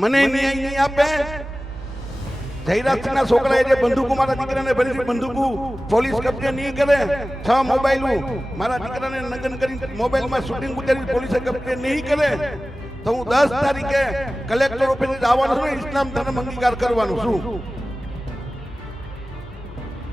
મને ન્યાય નહીં આપે. જયરાજસિંહના છોકરાએ જે બંદૂકો મારા દીકરાને ભરી બંદૂકો પોલીસ કબજે નહીં કરે, છ મોબાઈલ મારા દીકરાને નગન કરી મોબાઈલમાં શૂટિંગ ઉતારી પોલીસે કબજે નહીં કરે. તો હું દસ તારીખે કલેક્ટર ઓફિસે આવવાનું છું ઇસ્લામ ધર્મ અંગીકાર કરવાનું છું.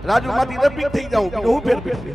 રાજુમાંથી રફીક થઈ જાઉં, હું ફેર પીશે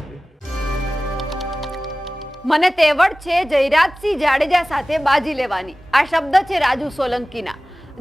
મને તેવડ છે જયરાજસિંહ જાડેજા સાથે બાજી લેવાની. આ શબ્દ છે રાજુ સોલંકીના.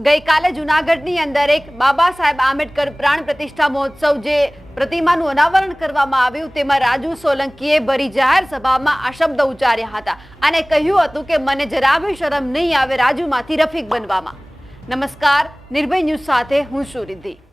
ગઈકાલે જુનાગઢની અંદર એક બાબા સાહેબ આંબેડકર પ્રાણ પ્રતિષ્ઠા મહોત્સવ જે પ્રતિમાનું અનાવરણ કરવામાં આવ્યું તેમાં રાજુ સોલંકીએ ભરી જાહેર સભામાં આ શબ્દ ઉચ્ચાર્યા હતા અને કહ્યું હતું કે મને જરા બી શરમ નહીં આવે રાજુમાંથી રફીક બનવામાં. નમસ્કાર, નિર્ભય ન્યૂઝ સાથે હું સુરિદ્ધિ રિદ્ધિ.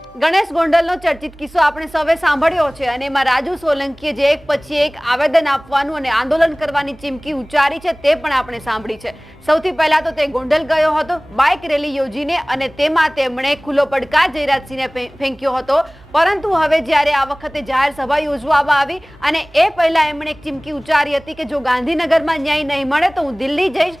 ગણેશ ગોંડલનો ચર્ચિત કિસ્સો આપણે સૌએ સાંભળ્યો છે અને એમાં રાજુ સોલંકીએ જે એક પછી એક આવેદન આપવાનું અને આંદોલન કરવાની ચીમકી ઉચ્ચારી છે તે પણ આપણે સાંભળી છે. સૌથી પહેલા તો તે ગોંડલ ગયો હતો, બાઇક રેલી યોજીને અને તેમાં તેમણે ખુલ્લો પડકાર જયરાજસિંહને ફેંક્યો હતો. પરંતુ હવે જ્યારે આ વખતે જાહેર સભા યોજવામાં આવી અને એ પહેલા એમણે એક ચીમકી ઉચ્ચારી હતી કે જો ગાંધીનગરમાં ન્યાય નહીં મળે તો હું દિલ્હી જઈશ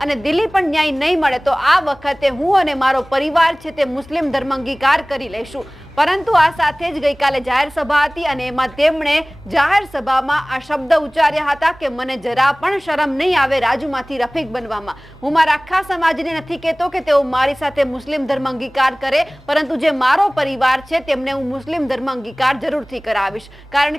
અને દિલ્હી પણ ન્યાય નહીં મળે તો આ વખતે હું અને મારો પરિવાર છે તે મુસ્લિમ ધર્મ અંગીકાર કરી લઈશું. પરંતુ આ સાથે જ ગઈકાલે જાહેર સભા હતી અને એમાં તેમણે જાહેર સભામાં આ શબ્દ ઉચ્ચાર્યા હતા કે મને જરા પણ શરમ નહીં આવે રાજુમાંથી રફીક બનવામાં. હું મારા આખા સમાજને નથી કહેતો કે તેઓ મારી સાથે મુસ્લિમ ધર્મ અંગીકાર કરે, પરંતુ જે મારો પરિવાર છે તેમને હું મુસ્લિમ ધર્મ અંગીકાર જરૂરથી કરાવીશ. કારણ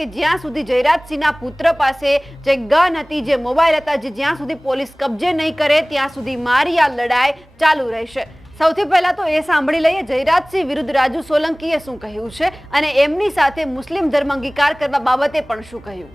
કે જ્યાં સુધી જયરાજસિંહના પુત્ર પાસે જે ગન હતી, જે મોબાઈલ હતા, જે જ્યાં સુધી પોલીસ કબજે નહીં કરે, ત્યાં સુધી મારી આ લડાઈ ચાલુ રહેશે. સૌથી પહેલા તો એ સાંભળી લઈએ. જયરાજસિંહ વિરુદ્ધ રાજુ સોલંકીએ શું કહ્યું છે અને એમની સાથે મુસ્લિમ ધર્મ અંગીકાર કરવા બાબતે પણ શું કહ્યું?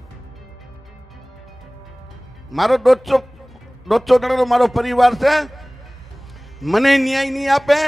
મારો દોઢસો દોઢસો મારો પરિવાર છે. મને ન્યાય નહીં આપે.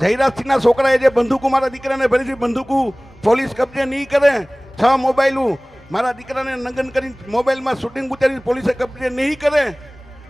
જયરાજસિંહના છોકરાએ જે બંદૂકો મારા દીકરાને ફરીથી બંદૂકો પોલીસ કબજે નહીં કરે. છ મોબાઈલો મારા દીકરાને નંગન કરી મોબાઈલમાં શૂટિંગ ઉતારી પોલીસે કબજે નહીં કરે.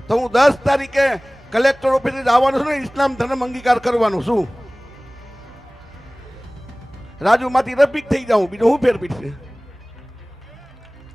તો હું દસ તારીખે કલેક્ટર ઓફિસે આવવાનું છે ને, ઇસ્લામ ધર્મ અંગીકાર કરવાનું શું રાજુમાંથી રફીક થઈ જાઉં, બીજું હું ફેર પીડશે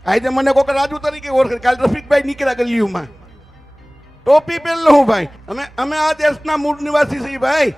આજે મને કોઈક રાજુ તરીકે ઓળખે, કાલ રફીકભાઈ નીકળ્યા ગલીઓમાં. ટોપી પહેરલો હું ભાઈ. અમે અમે આ દેશના મૂળ નિવાસી છીએ ભાઈ.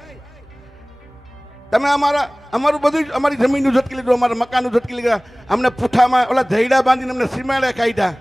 તમે અમારા, અમારું બધું જ, અમારી જમીનનું ઝટકી લીધું, અમારા મકાનનું ઝટકી લીધા. અમને પૂઠામાં ઓલા ધૈડા બાંધીને અમને સીમાડે કાઢ્યા.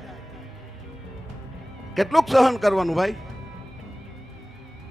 કેટલુંક સહન કરવાનું ભાઈ.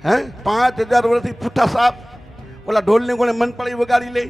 હે? પાંચ હજાર વર્ષથી પૂઠા સાપ. ઓલા ઢોલની કોણે મન પડી વગાડી લે.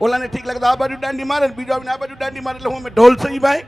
ઓલાને ઠીક લાગે આ બાજુ દાંડી મારે બીજો આવીને આ બાજુ દાંડી મારે. એટલે હું અમે ઢોલ સહી ભાઈ.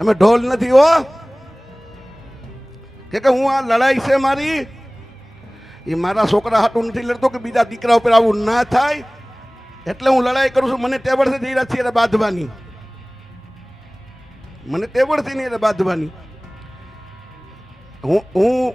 અમે ઢોલ નથી હો. કે હું આ લડાઈ છે મારી? એ મારા છોકરા હાટું નથી લડતો કે બીજા દીકરા ઉપર આવું ના થાય. એટલે હું લડાઈ કરું છું. મને ટેબળથી જઈ રહ્યા છીએ બાંધવાની. મને ટેબળથી નહીં એટલે બાંધવાની. હું હું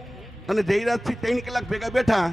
અને જયરાજથી ત્રણ કલાક ભેગા બેઠા,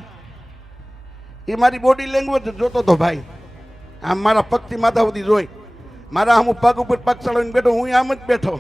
એ મારી બોડી લેંગ્વેજ જોતો હતો ભાઈ. આમ મારા પગથી માથા સુધી જોઈ. મારા આમ પગ ઉપર પગ ચડાવીને બેઠો, હું આમ જ બેઠો.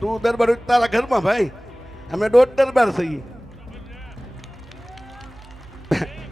તું દરબાર તારા ઘરમાં ભાઈ. અમે દોઢ દરબાર થઈએ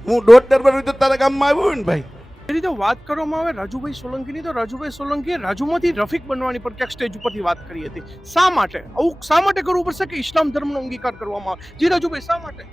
હું દોઢ દરબાર તારા ગામમાં આવ્યો ને ભાઈ. એ રીતે વાત કરવામાં આવે રાજુભાઈ સોલંકીની, તો રાજુભાઈ સોલંકીએ રાજુમાંથી રફીક બનવાની પ્રત્યેક સ્ટેજ ઉપરથી વાત કરી હતી. શા માટે? આવું શા માટે કરવું પડશે કે ઇસ્લામ ધર્મનો અંગીકાર કરવામાં આવે? જી રાજુભાઈ, શા માટે?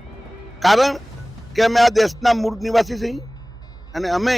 કારણ કે અમે આ દેશના મૂળ નિવાસી છીએ અને અમે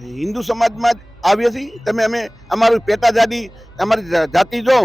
હિન્દુ સમાજમાં જ આવીએ છીએ. તમે અમે અમારી પેટા જાતિ અમારી જાતિ જો,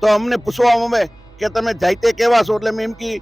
તો અમને પૂછવામાં આવે કે તમે જાતે કેવા છો? એટલે અમે એમ કી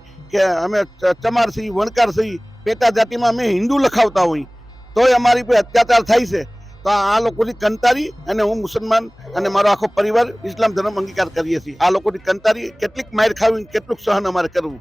અમે ચમાર છીએ, વણકાર છીએ. પેટા જાતિમાં અમે હિન્દુ લખાવતા હોય. તોય અમારી પર અત્યાચાર થાય છે. તો આ લોકોની કંતારી અને હું મુસલમાન અને મારો આખો પરિવાર ઇસ્લામ ધર્મ અંગીકાર કરીએ છીએ. આ લોકોની કંતારી કેટલીક માર ખાવી કેટલુંક સહન અમારે કરવું.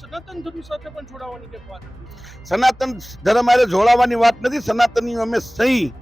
સનાતન ધર્મ સાથે પણ જોડાવાની વાત સનાતન ધર્મ હારે જોડાવાની વાત નથી સનાતનની અમે સહી.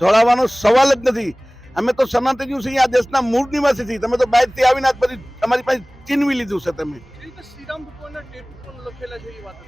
જોડાવાનો સવાલ જ નથી. અમે તો સનાતનીઓ છીએ આ દેશના મૂળ નિવાસી છીએ. તમે તો બહારથી આવીને આ પછી તમારી પાસે ચીનવી લીધું છે તમે.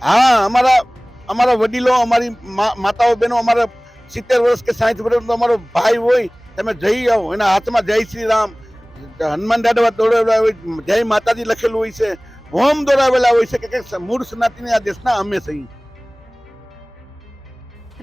હા અમારા અમારા વડીલો, અમારી માતાઓ બહેનો અમારા સિત્તેર વર્ષ કે સાહીઠ વર્ષનો અમારો ભાઈ હોય, તમે જઈ આવો. એના હાથમાં જય શ્રી રામ, હનુમાન દાદા દોડાવેલા હોય, જય માતાજી લખેલું હોય છે, હોમ દોડાવેલા હોય છે, કે મૂળ સનાતની આ દેશના અમે સહી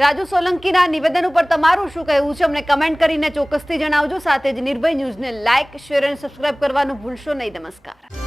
રાજુ સોલંકીના નિવેદન ઉપર તમારું શું કહેવું છે? અમને કમેન્ટ કરીને ચોક્કસથી જણાવજો. સાથે જ નિર્ભય ન્યૂઝને લાઇક, શેર અને સબસ્ક્રાઇબ કરવાનું ભૂલશો નહીં. નમસ્કાર.